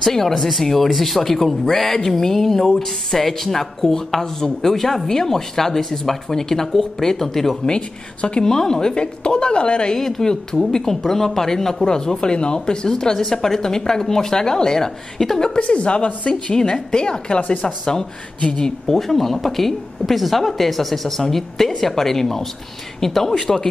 Senhoras e senhores, estou aqui com o Redmi Note 7 na cor azul. Eu já havia mostrado esse smartphone aqui na cor preta anteriormente, só que, mano, eu vi toda a galera aí do YouTube comprando um aparelho na cor azul. Eu falei, não, eu preciso trazer esse aparelho também para mostrar a galera. E também eu precisava sentir, né, ter aquela sensação de, de poxa, mano, para aqui eu precisava ter essa sensação de ter esse aparelho em mãos. Então, estou aqui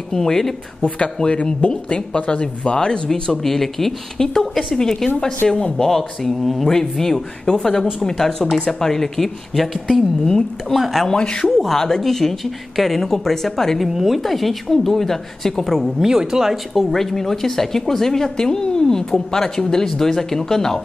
com ele, vou ficar com ele um bom tempo para trazer vários vídeos sobre ele aqui. Então, esse vídeo aqui não vai ser um unboxing unboxing, um review. Eu vou fazer alguns comentários sobre esse aparelho aqui, já que tem muita, uma, é uma enxurrada de gente querendo comprar esse aparelho e muita gente com dúvida se compra o Mi 8 Lite ou o Redmi Note 7. Inclusive já tem um comparativo deles dois aqui no canal.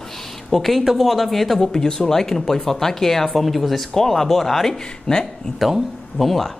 Ok? Então vou rodar a vinheta, vou pedir o seu like, não pode faltar, que é a forma de vocês colaborarem, né? Então, vamos lá.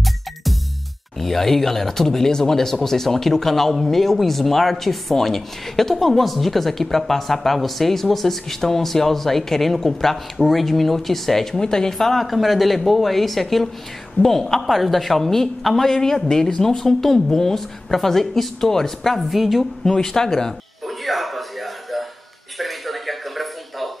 E aí galera, tudo beleza? Eu Anderson Conceição aqui no canal Meu Smartphone. Eu tô com algumas dicas aqui para passar para vocês, vocês que estão ansiosos aí querendo comprar o Redmi Note 7. Muita gente fala, ah, a câmera dele é boa, é isso e aquilo. Bom, aparelhos da Xiaomi, a maioria deles não são tão bons para fazer stories, para vídeo no Instagram. Bom dia rapaziada, experimentando aqui a câmera frontal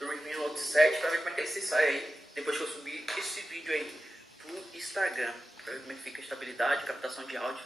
do Redmi Note 7 para ver como é que ele se sai aí, depois que eu subir esse vídeo aí pro Instagram como fica a estabilidade, captação de áudio.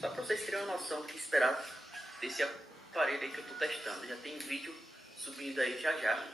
Só para vocês terem uma noção do que esperar desse aparelho aí que eu estou testando. Já tem vídeo subindo aí já já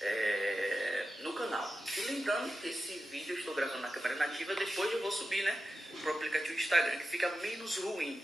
é, no canal. E lembrando esse vídeo eu estou gravando na câmera nativa, depois eu vou subir né, para o aplicativo Instagram, que fica menos ruim.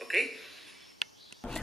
Ok?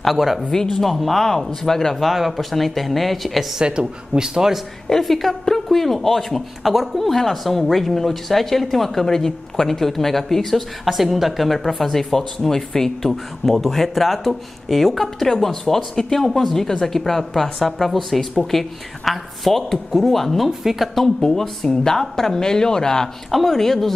Agora, vídeos normal, você vai gravar, vai postar na internet, exceto o Stories, ele fica tranquilo, ótimo. Agora, com relação ao Redmi Note 7, ele tem uma câmera de 48 megapixels, a segunda câmera para fazer fotos no efeito modo retrato. Eu capturei algumas fotos e tem algumas dicas aqui para passar para vocês, porque a foto crua não fica tão boa assim, dá para melhorar. A maioria dos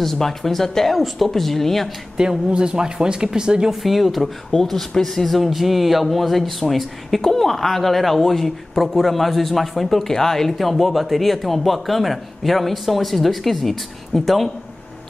smartphones, até os topos de linha, tem alguns smartphones que precisam de um filtro, outros precisam de algumas edições. E como a galera hoje procura mais o smartphone pelo? Ah, ele tem uma boa bateria, tem uma boa câmera, geralmente são esses dois quesitos. Então,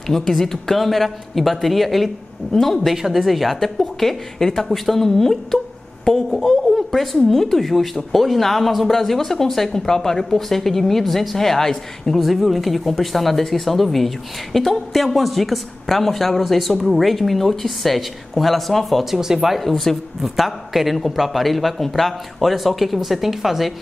no quesito câmera e bateria, ele não deixa a desejar, até porque ele está custando muito pouco ou um preço muito justo. Hoje na Amazon Brasil você consegue comprar o aparelho por cerca de R$ 1.200. Inclusive o link de compra está na descrição do vídeo. Então tem algumas dicas para mostrar para vocês sobre o Redmi Note 7 com relação à foto. Se você vai, você está querendo comprar o aparelho, vai comprar, olha só o que é que você tem que fazer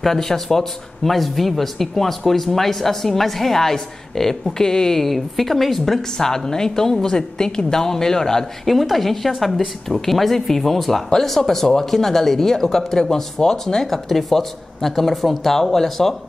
para deixar as fotos mais vivas e com as cores mais assim mais reais, é, porque fica meio esbranquiçado, né? Então você tem que dar uma melhorada. E muita gente já sabe desse truque. Mas enfim, vamos lá. Olha só, pessoal, aqui aqui na galeria eu capturei algumas fotos, né? Capturei fotos na câmera frontal, olha só.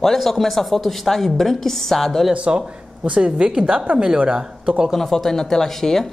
Olha só como essa foto está esbranquiçada, olha só. Você vê que dá para melhorar. Tô colocando a foto aí na tela cheia.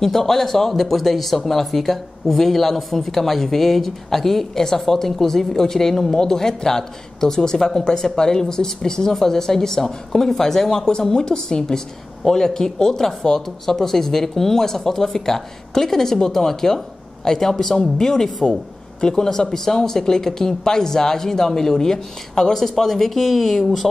Então, olha só, depois da edição como ela fica. O verde lá no fundo fica mais verde. Aqui, essa foto, inclusive, eu tirei no modo retrato. Então, se você vai comprar esse aparelho, vocês precisam fazer essa edição. Como é que faz? É uma coisa muito simples. Olha aqui, outra foto, só para vocês verem como essa foto vai ficar. Clica nesse botão aqui, ó. Aí tem a opção Beautiful. Clicou nessa opção, você clica aqui em paisagem, dá uma melhoria. Agora vocês podem ver que o sol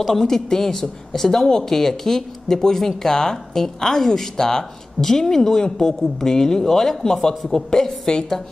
está muito intenso. Você dá um OK aqui, depois vem cá em ajustar, diminui um pouco o brilho. Olha como a foto ficou perfeita.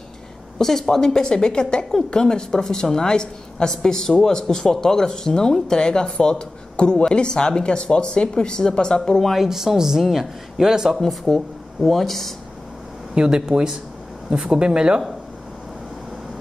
Vocês podem perceber que até com câmeras profissionais, as pessoas, os fotógrafos não entregam a foto crua. Eles sabem que as fotos sempre precisam passar por uma ediçãozinha. E olha só como ficou o antes e o depois não ficou bem melhor?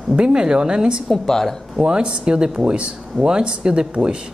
Bem melhor, né? Nem se compara. O antes e o depois. O antes e o depois.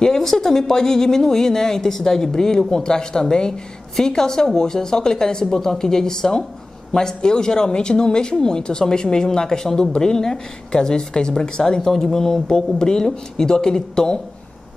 E aí você também pode diminuir né, a intensidade de brilho, o contraste também. Fica ao seu gosto. É só clicar nesse botão aqui de edição. Mas eu geralmente não mexo muito. Eu só mexo mesmo na questão do brilho, né? Que às vezes fica esbranquiçado. Então eu diminuo um pouco o brilho e dou aquele tom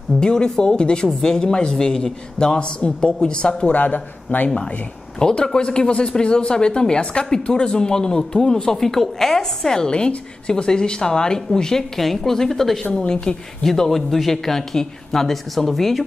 beautiful que deixa o verde mais verde. Dá uma, um pouco de saturada na imagem. Outra coisa que vocês precisam saber também, as capturas do modo noturno só ficam excelentes se vocês instalarem o Gcam. Inclusive estou deixando um link de download do Gcam aqui na descrição do vídeo.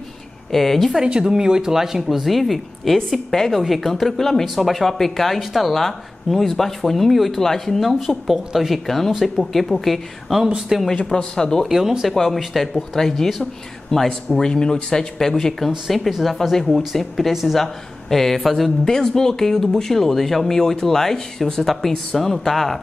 É, diferente do Mi 8 Lite, inclusive, esse pega o Gcam tranquilamente, só baixar o APK e instalar no smartphone. No Mi 8 Lite não suporta o Gcam, não sei porquê, porque ambos têm o mesmo processador. Eu não sei qual é o mistério por trás disso, mas o Redmi Note 7 pega o Gcam sem precisar fazer root, sem precisar é, fazer o desbloqueio do bootloader. Já o Mi 8 Lite, se você está pensando, está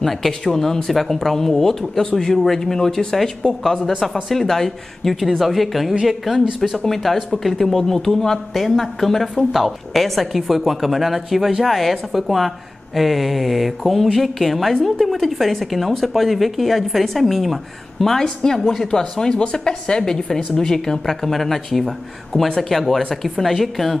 questionando se vai comprar um ou outro, eu sugiro o Redmi Note 7 por causa dessa facilidade de utilizar o Gcam. E o Gcam dispensa comentários porque ele tem o modo noturno até na câmera frontal. Essa aqui foi com a câmera nativa, já essa foi com a é, com o Gcam, mas não tem muita diferença aqui não, você pode ver que a diferença é mínima, mas em algumas situações você percebe a diferença do Gcam para a câmera nativa, como essa aqui agora, essa aqui foi na Gcam,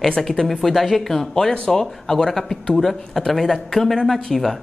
essa aqui também foi da Gcam. Olha só, agora a captura através da câmera nativa.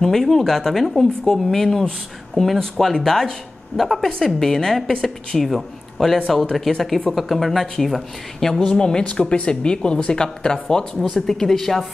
No mesmo lugar, tá vendo como ficou menos com menos qualidade? Dá para perceber, né? É perceptível. Olha essa outra aqui, essa aqui foi com a câmera nativa. Em alguns momentos que eu percebi, quando você captura fotos, você tem que deixar.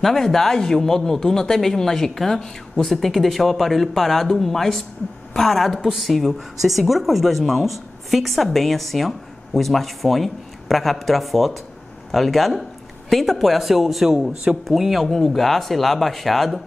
Na verdade, o modo noturno, até mesmo na Gcam, você tem que deixar o aparelho parado o mais parado possível. Você segura com as duas mãos, fixa bem assim, ó, o smartphone para capturar foto tá ligado? Tenta apoiar seu, seu, seu punho em algum lugar, sei lá, abaixado.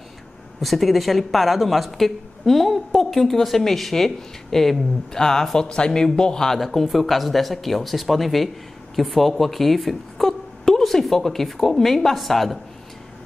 Você tem que deixar ele parado máximo, porque um pouquinho que você mexer, é, a foto sai meio borrada, como foi o caso dessa aqui. Ó. Vocês podem ver que o foco aqui ficou tudo sem foco aqui, ficou meio embaçado.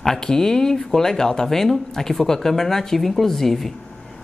Aqui ficou legal, tá vendo? Aqui foi com a câmera nativa, inclusive.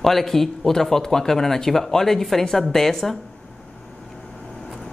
Olha aqui, outra foto com a câmera nativa. Olha a diferença dessa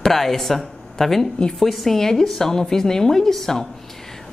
para essa Tá vendo? E foi sem edição, não fiz nenhuma edição.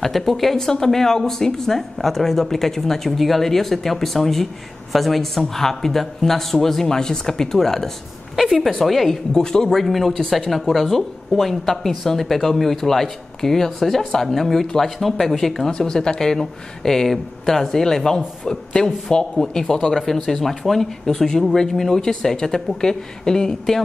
Até porque a edição também é algo simples, né? Através do aplicativo nativo de galeria você tem a opção de fazer uma edição rápida nas suas imagens capturadas. Enfim, pessoal, e aí? Gostou do Redmi Note 7 na cor azul? Ou ainda está pensando em pegar o Mi 8 Lite? Porque vocês já sabem, né? O Mi 8 Lite não pega o Gcam se você está querendo é, trazer, levar um, ter um foco em fotografia no seu smartphone. Eu sugiro o Redmi Note 7, até porque ele tem a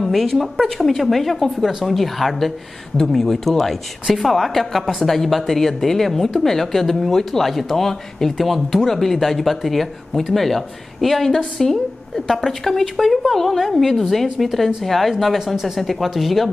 mesma, praticamente a mesma configuração de hardware do Mi 8 Lite. Sem falar que a capacidade de bateria dele é muito melhor que a do Mi 8 Lite, então ele tem uma durabilidade de bateria muito melhor. E ainda assim, tá praticamente o mesmo valor, né? 1.200, 1.300 reais na versão de 64 GB.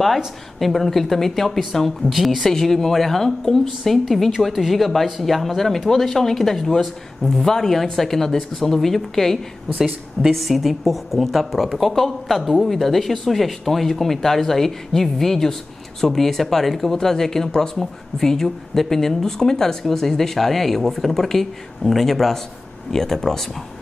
Lembrando que ele também tem a opção de 6 GB de memória RAM com 128 GB de armazenamento. Vou deixar o link das duas variantes aqui na descrição do vídeo, porque aí vocês decidem por conta própria. Qualquer outra dúvida, deixe sugestões de comentários aí de vídeos sobre esse aparelho que eu vou trazer aqui no próximo vídeo, dependendo dos comentários que vocês deixarem aí. Eu vou ficando por aqui. Um grande abraço e até a próxima.